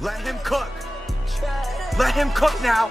Let him cook. Let him cook now.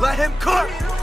Let him cook.